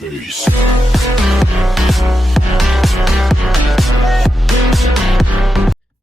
Peace.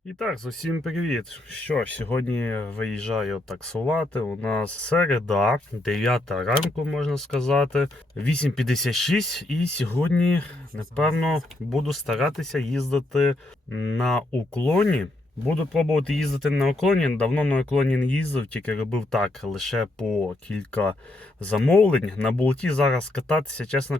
І так, з усім привіт. Що сьогодні виїжджаю таксувати. У нас середа, 9 ранку, можна сказати, 8.56. І сьогодні, напевно, буду старатися їздити на уклоні. Буду пробувати їздити на уклоні. Давно на уклоні не їздив, тільки робив так лише по кілька замовлень. На болоті зараз кататися, чесно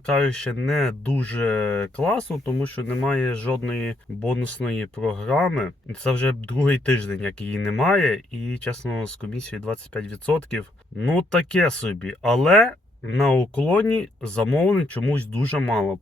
кажучи, не дуже класно, тому що немає жодної бонусної програми. Це вже другий тиждень, як її немає, і чесно, з комісією 25%. Ну таке собі. Але на уклоні замовлень чомусь дуже мало.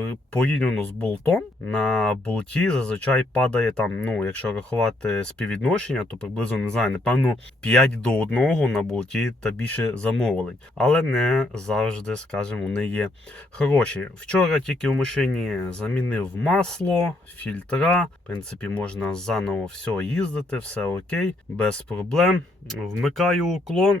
Порівняно з болтом. На болті зазвичай падає там, ну, якщо рахувати співвідношення, то приблизно не знаю, напевно, 5 до 1 на болті та більше замовлень. Але не завжди, скажімо, вони є хороші. Вчора тільки в машині замінив масло, фільтра. В принципі, можна заново все їздити, все окей, без проблем. Вмикаю уклон.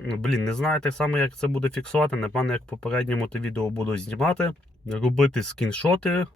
Блін, не знаю так само, як це буде фіксувати. Напевно, як попередньому то відео буду знімати, робити скіншоти. Робити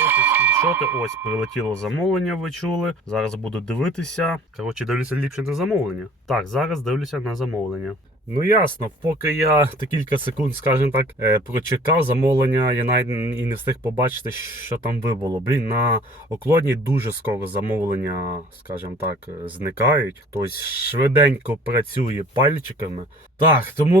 скріншоти. Ось прилетіло замовлення, ви чули. Зараз буду дивитися. Коротше, дивлюся ліпше на замовлення. Так, зараз дивлюся на замовлення. Ну ясно, поки я та кілька секунд, скажімо так, е, прочекав замовлення, я навіть і не встиг побачити, що там вибуло. Блін, на оклоні дуже скоро замовлення, скажімо так, е, зникають. Хтось швиденько працює пальчиками. Так, тому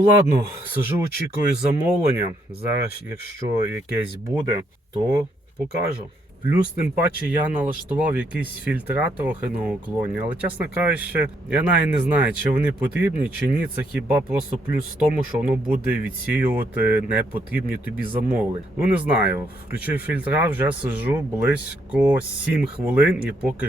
ладно, сижу, очікую замовлення. Зараз, якщо якесь буде, то покажу. Плюс, тим паче, я налаштував якийсь фільтра трохи на уклоні, але чесно кажучи, я навіть не знаю, чи вони потрібні, чи ні. Це хіба просто плюс в тому, що воно буде відсіювати непотрібні тобі замовлення. Ну не знаю. Включив фільтра, вже сижу близько 7 хвилин і поки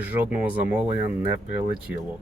жодного замовлення не прилетіло.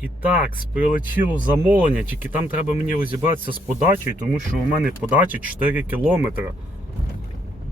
І так, прилетіло замовлення, тільки там треба мені розібратися з подачею, тому що у мене подача 4 кілометри.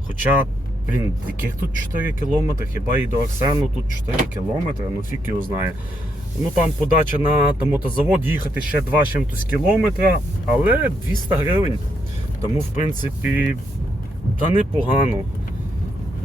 Хоча, блін, яких тут 4 кілометри? Хіба і до Арсену тут 4 кілометри? Ну фік його знає. Ну там подача на та мотозавод, їхати ще 2 чимось кілометра, але 200 гривень. Тому, в принципі, та непогано.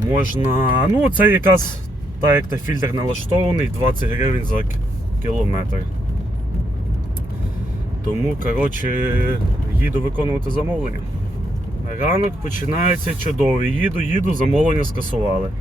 Можна. Ну, це якраз так як та фільтр налаштований, 20 гривень за кілометр. Тому, коротше, їду виконувати замовлення. Ранок починається чудовий. Їду, їду, замовлення скасували.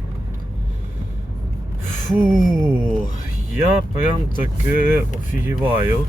Фу, я прям таки офігіваю.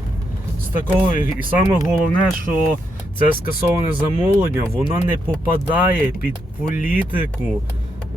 З такого, і саме головне, що це скасоване замовлення, воно не попадає під політику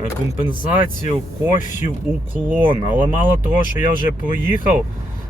е, компенсацію коштів уклон. Але мало того, що я вже проїхав,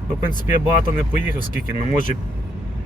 ну, в принципі, я багато не поїхав, скільки, ну може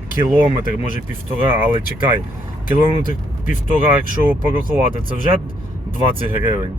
кілометр, може півтора, але чекай, кілометр півтора, якщо порахувати, це вже 20 гривень.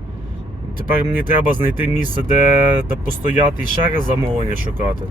Тепер мені треба знайти місце, де, де постояти і ще раз замовлення шукати.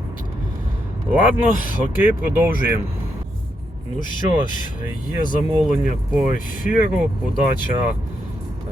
Ладно, окей, продовжуємо. Ну що ж, є замовлення по ефіру, подача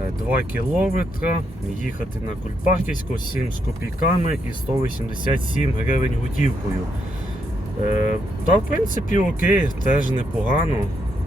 е, 2 кілометри, їхати на Кульпарківську 7 з копійками і 187 гривень готівкою. Е, Та, в принципі, окей, теж непогано.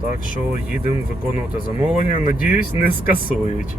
Так що їдемо виконувати замовлення. Надіюсь, не скасують.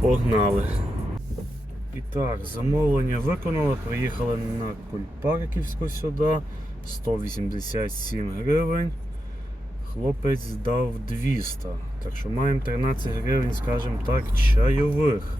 Погнали. І так, замовлення виконали. Приїхали на Кульпарківську сюди. 187 гривень. Хлопець дав 200. Так що маємо 13 гривень, скажімо так, чайових.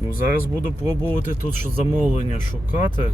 Ну, зараз буду пробувати тут що замовлення шукати.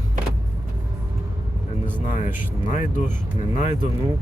Я не знаю, що найду, не найду, ну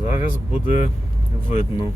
зараз буде видно.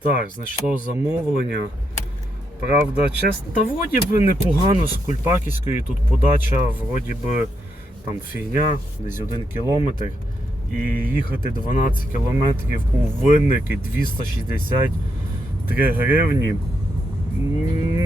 Так, знайшло замовлення. Правда, чесно, та вроді би непогано з Кульпаківської тут подача, вроді би там фігня, десь 1 кілометр. І їхати 12 кілометрів у винники 263 гривні.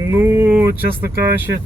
Ну, чесно кажучи,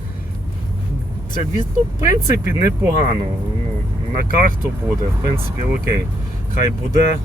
це ну, в принципі непогано. Ну, на карту буде, в принципі, окей. Хай буде.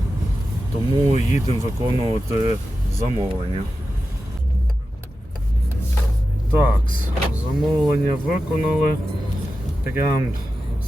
Тому їдемо виконувати замовлення. Так, замовлення виконали. Прям,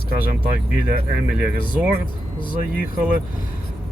скажімо так, біля Емілі Резорт заїхали.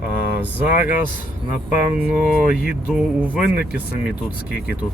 А зараз, напевно, їду у винники самі тут, скільки тут,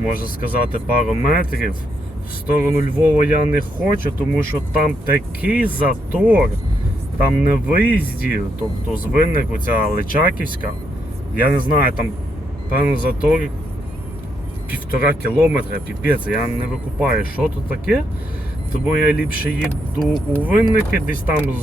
можна сказати, пару метрів. В сторону Львова я не хочу, тому що там такий затор, там не виїздів, тобто з виннику ця Личаківська. Я не знаю, там певно затор півтора кілометра, піпець, я не викупаю, що тут таке. Тому я ліпше їду у винники, десь там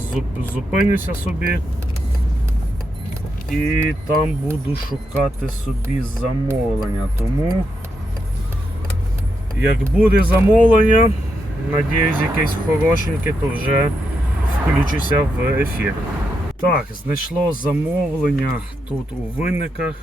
зупинюся собі. І там буду шукати собі замовлення. Тому як буде замовлення, надіюсь, якесь хорошеньке, то вже включуся в ефір. Так, знайшло замовлення тут у винниках.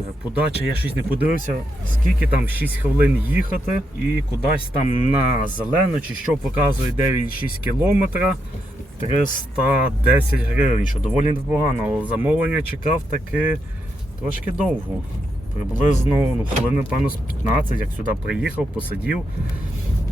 Е, Подача, я щось не подивився, скільки там 6 хвилин їхати і кудись там на зелену чи що показує 9,6 кілометра 310 гривень, що доволі непогано, але замовлення чекав таки трошки довго. Приблизно ну, хвилин, напевно, з 15, як сюди приїхав, посидів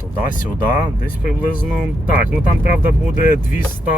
туди-сюди, десь приблизно. Так, ну там правда буде 200.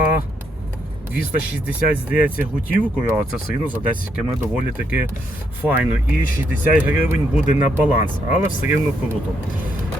260, здається, готівкою, але це все одно за 10 км доволі таки файно. І 60 гривень буде на баланс, але все рівно круто.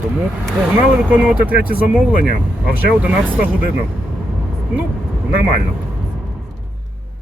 Тому погнали виконувати третє замовлення, а вже 11 година. Ну, нормально.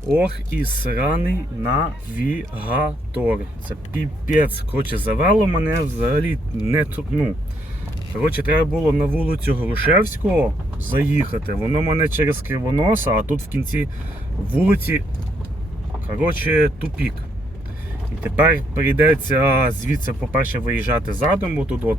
Ох, і сраний навігатор. Це піпець. Коротше, завело мене взагалі не. Ну, Коротше, треба було на вулицю Грушевського заїхати. Воно мене через Кривоноса, а тут в кінці вулиці коротше, тупік. І тепер прийдеться звідси, по-перше, виїжджати задом, бо тут от,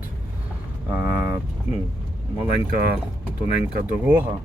а, ну, маленька тоненька дорога.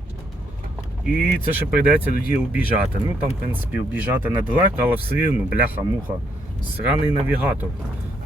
І це ще прийдеться тоді об'їжджати. Ну там, в принципі, об'їжджати недалеко, але все рівно, бляха-муха. Сраний навігатор.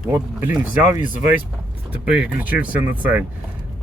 От, блін, взяв і весь тепер переключився на цей.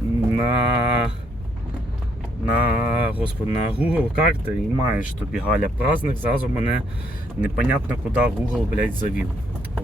На. На господи, на Google карти і маєш тобі Галя праздник, зразу мене непонятно куди Google, блядь, завів.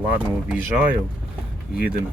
Ладно, об'їжджаю, їдемо.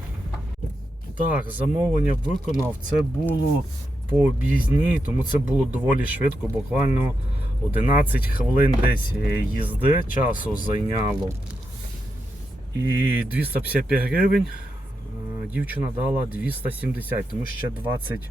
Так, замовлення виконав. Це було по об'їзній, тому це було доволі швидко, буквально 11 хвилин десь е, їзди часу зайняло. І 255 гривень. Е, Дівчина дала 270, тому ще 20,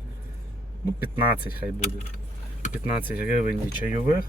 ну 15 хай буде. 15 гривень і чайових,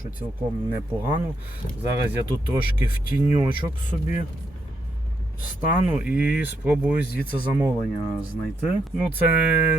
що цілком непогано. Зараз я тут трошки в тіньочок собі встану і спробую звідси замовлення знайти. Ну, це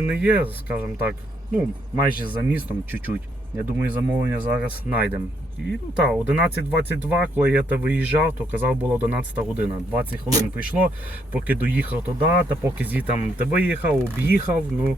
не є, скажімо так, ну, майже за містом чуть-чуть. Я думаю, замовлення зараз знайдемо. І ну так, 11.22, коли я та виїжджав, то казав була 11 година. 20 хвилин прийшло, поки доїхав туди, та поки зі там тебе виїхав, об'їхав. Ну,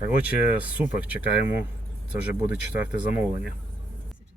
коротше, супер, чекаємо. Це вже буде четверте замовлення.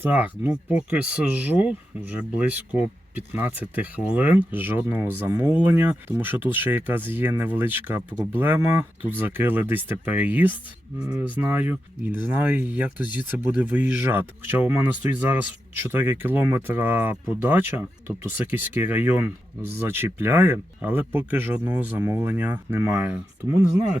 Так, ну поки сижу, вже близько 15 хвилин, жодного замовлення, тому що тут ще якась є невеличка проблема. Тут закрили десь переїзд, е, знаю, і не знаю, як то звідси буде виїжджати. Хоча у мене стоїть зараз 4 кілометра подача, тобто Саківський район зачіпляє, але поки жодного замовлення немає. Тому не знаю,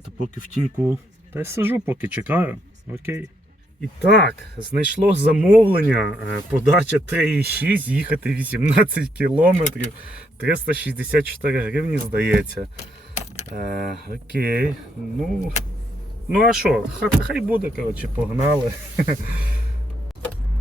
то поки в тіньку та й сижу, поки чекаю. Окей. І так, знайшло замовлення, е, подача 3,6, їхати 18 кілометрів, 364 гривні, здається. Е, окей, ну. Ну а що, хай, буде, коротше, погнали.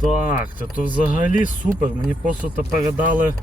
Так, то, то взагалі супер. Мені просто передали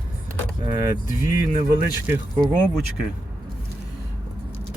е, дві невеличких коробочки.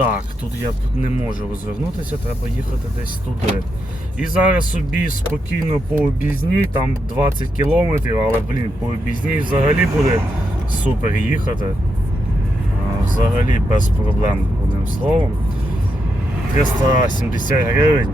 Так, тут я не можу розвернутися, треба їхати десь туди. І зараз собі спокійно по об'їзній, там 20 кілометрів, але блін, по об'їзній взагалі буде супер їхати. Взагалі без проблем, одним словом. 370 гривень.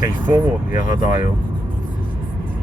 Кайфово, я гадаю.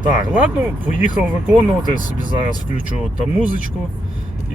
Так, ладно, поїхав виконувати, собі зараз включу та музичку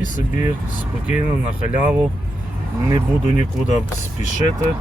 і собі спокійно на халяву. Не буду нікуди спішити.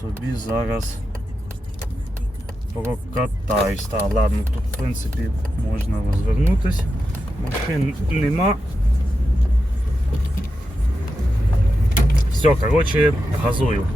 Собі зараз прокатаюсь. Так, ладно, тут в принципі можна розвернутись. Машин нема. Все, коротше, газую.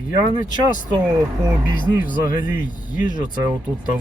Я не часто по об'їзній взагалі їжджу, це отут та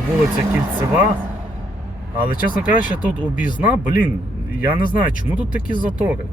вулиця Кільцева. Але чесно кажучи, тут обізна, блін, я не знаю, чому тут такі затори.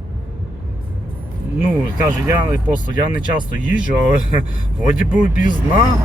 Ну, кажу, я просто я не часто їжджу, але вроді би обізна.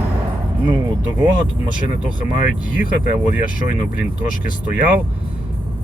Ну, дорога, тут машини трохи мають їхати, а от я щойно, блін, трошки стояв.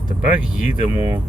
Тепер їдемо.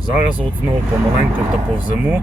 Зараз от знову помаленьку та повземо.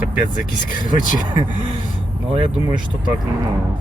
Капець якийсь, коротше. Ну, але я думаю, що так, ну,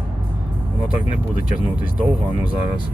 воно так не буде тягнутись довго, ну зараз.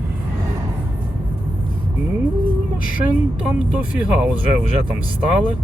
Ну, машин там дофіга, вже, вже там стали.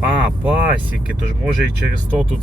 А, пасіки, тож може і через то тут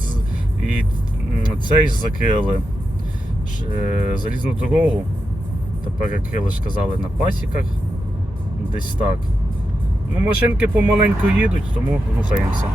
і цей закрили. Е, Залізну дорогу. Тепер закрили ж казали на пасіках. Десь так. Ну, машинки помаленьку їдуть, тому рухаємося.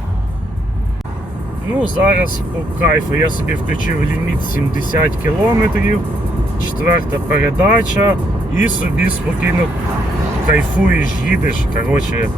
Ну, зараз по кайфу я собі включив ліміт 70 км, четверта передача і собі спокійно кайфуєш, їдеш. Коротше,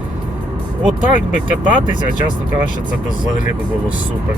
отак би кататися, чесно кажучи, це б взагалі би було супер.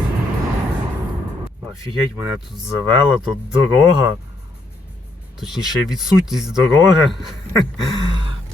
Офігеть, мене тут завело, тут дорога. Точніше, відсутність дороги.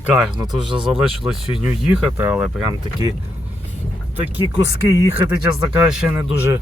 Кайф, ну тут вже залишилось фігню їхати, але прям такі такі куски їхати, чесно кажучи, не дуже,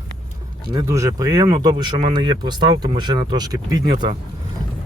не дуже приємно. Добре, що в мене є проставка, машина трошки піднята.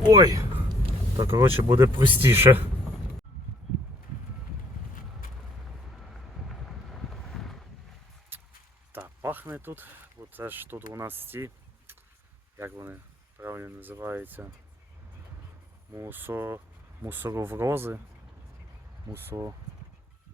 Ой! Так, коротше, буде простіше. Пахне тут, бо це ж тут у нас ці, як вони правильно називаються, мусо, мусороврози. Мусо.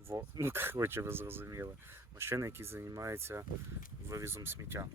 Во... Ну, коротше, ви зрозуміли. Машини, які займаються вивізом сміття.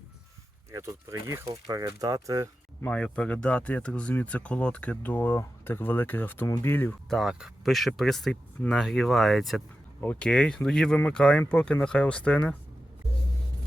Я тут приїхав передати. Маю передати, я так розумію, це колодки до тих великих автомобілів. Так, пише пристрій нагрівається. Окей, тоді вимикаємо, поки нехай остине.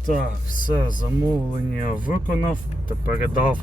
Так, все, замовлення виконав та передав.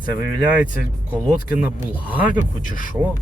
Це виявляється колодки на булгарику чи що?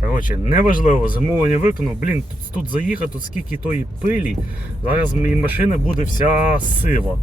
Коротше, неважливо, замовлення виконав. Блін, тут, тут заїхати, тут скільки тої пилі. Зараз моя машина буде вся сива.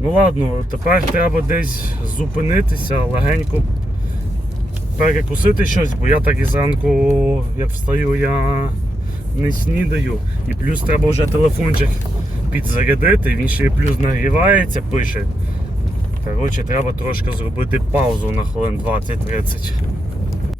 Ну ладно, тепер треба десь зупинитися, легенько перекусити щось, бо я так і зранку, як встаю, я не снідаю. І плюс треба вже телефончик підзарядити, він ще плюс нагрівається, пише. Коротше, треба трошки зробити паузу на хвилин 20-30.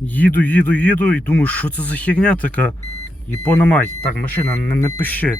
Їду, їду, їду і думаю, що це за херня така. І понамай. Так, машина, не, не пиши.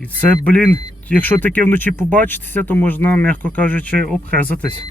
І це, блін, якщо таке вночі побачитися, то можна, м'яко кажучи, обхезатись.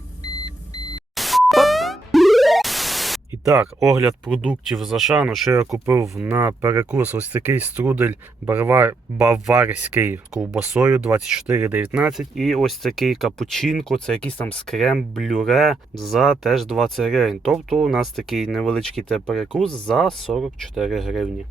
Так, огляд продуктів з Ашану, що я купив на перекус ось такий струдель барвар... баварський ковбасою 24,19 і ось такий капучинко, це якийсь там скрем блюре за теж 20 гривень. Тобто у нас такий невеличкий перекус за 44 гривні.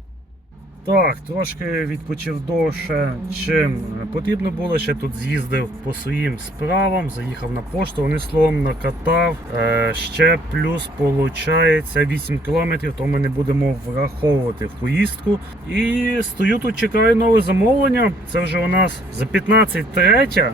Так, трошки відпочив довше, чим потрібно було. Ще тут з'їздив по своїм справам, заїхав на пошту, вони словом накатав. Е, ще плюс виходить 8 кілометрів, то ми не будемо враховувати в поїздку. І стою тут, чекаю нове замовлення. Це вже у нас за 15.03.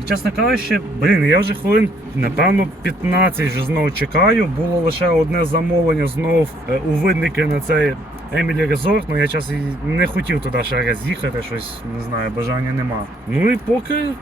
І чесно кажучи, блін, я вже хвилин, напевно, 15 вже знову чекаю. Було лише одне замовлення знов е, у винники на цей Емілі Резорт, але я час і не хотів туди ще раз їхати, щось не знаю, бажання нема. Ну і поки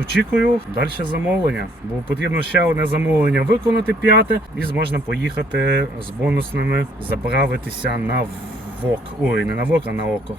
очікую далі замовлення. Бо потрібно ще одне замовлення виконати п'яте, і зможна поїхати з бонусними заправитися на ВОК. Ой, не на ВОК, а на око.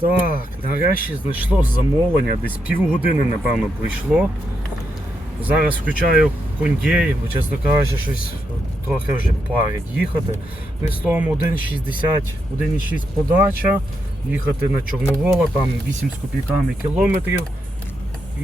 Так, нарешті знайшло замовлення, десь півгодини, напевно, прийшло. Зараз включаю кондей, бо, чесно кажучи, щось трохи вже парить їхати. І словом 1,60, 1,6 подача, їхати на Чорновола, там 8 з копійками кілометрів.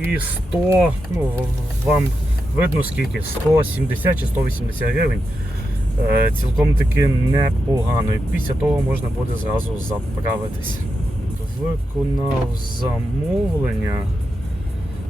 І 100, ну вам видно скільки, 170 чи 180 гривень. Е, цілком таки непогано. І після того можна буде зразу заправитись. Виконав замовлення.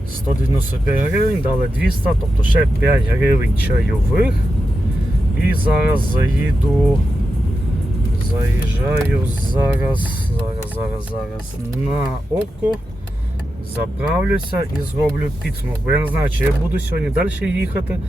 195 гривень, дали 200, тобто ще 5 гривень чайових. І зараз заїду. Заїжджаю зараз, зараз, зараз, зараз на око. Заправлюся і зроблю підсумок. Бо я не знаю, чи я буду сьогодні далі їхати.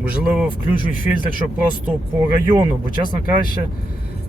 Можливо, включу фільтр, що просто по району, бо чесно кажучи,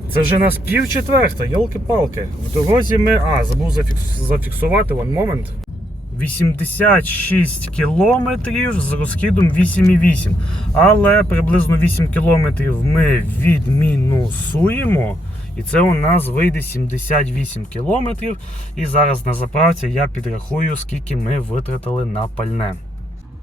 Це вже нас пів четверта, йолки-палки. В дорозі ми. А, забув зафікс... зафіксувати one moment. 86 кілометрів з розхідом 8,8. Але приблизно 8 кілометрів ми відмінусуємо. І це у нас вийде 78 кілометрів. І зараз на заправці я підрахую, скільки ми витратили на пальне.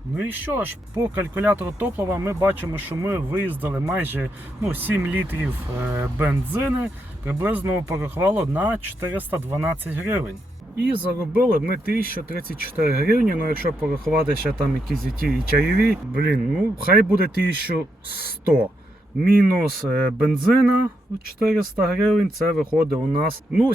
Ну і що ж, по калькулятору топлива ми бачимо, що ми виїздили майже ну, 7 літрів е, бензини, приблизно порахувало на 412 гривень. І заробили ми 1034 гривні. Ну, якщо порахувати ще там якісь і ті чайові, блін, ну хай буде 1100. Мінус е, бензина 400 гривень, це виходить у нас ну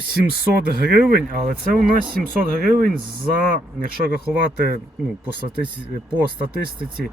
700 гривень, але це у нас 700 гривень за, якщо рахувати ну, по, статистиці, по статистиці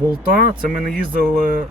болта, це ми не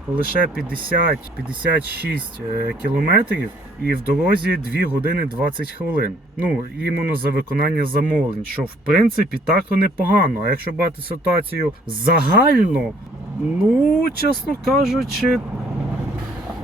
лише 50-56 е, кілометрів і в дорозі 2 години 20 хвилин. Ну, іменно за виконання замовлень, що в принципі так то непогано. А якщо брати ситуацію загально, ну, чесно кажучи,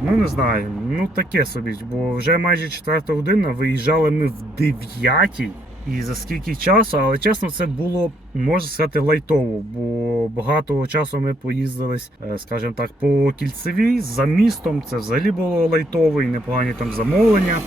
Ну не знаю, ну таке собі, бо вже майже четверта година виїжджали ми в 9 і за скільки часу, але чесно, це було можна сказати лайтово, бо багато часу ми поїздились, е, скажімо так, по кільцевій за містом. Це взагалі було лайтово і непогані там замовлення.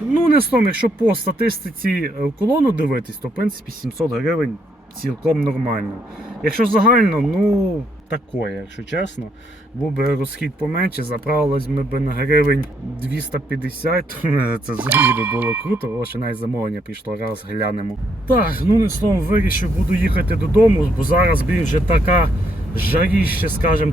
Ну не словом, якщо по статистиці е, колону дивитись, то в принципі 700 гривень цілком нормально. Якщо загально, ну такое, якщо чесно. Був би розхід поменше, заправились ми би на гривень 250, це взагалі було круто, о, ще навіть замовлення прийшло, раз глянемо. Так, ну не словом, вирішив, буду їхати додому, бо зараз блін, вже така жаріще, скажімо,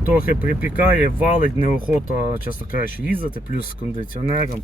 трохи припікає, валить неохота, чесно кажучи, їздити, плюс з кондиціонером.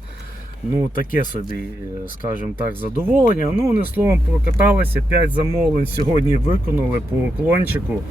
Ну, таке собі, е, скажімо так, задоволення. Ну, не словом, прокаталися, 5 замовлень сьогодні виконали по уклончику.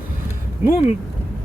Ну,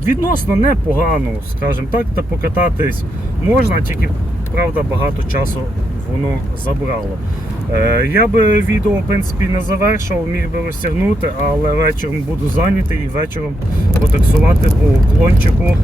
відносно непогано, скажімо так, та покататись можна, тільки правда багато часу воно забрало. Е, я би відео в принципі не завершував, міг би розтягнути, але вечором буду зайнятий і вечором потаксувати по уклончику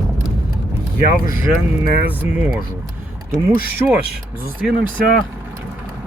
я вже не зможу. Тому що ж, зустрінемося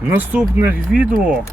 в наступних відео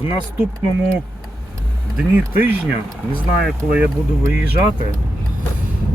в наступному дні тижня. Не знаю, коли я буду виїжджати.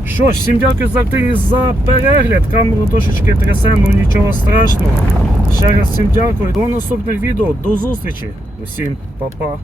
Що ж, всім дякую за активність за перегляд. Камеру трошечки трясе, ну нічого страшного. Ще раз всім дякую. До наступних відео. До зустрічі. Усім па-па.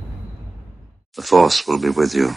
The Force will be with you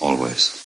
always.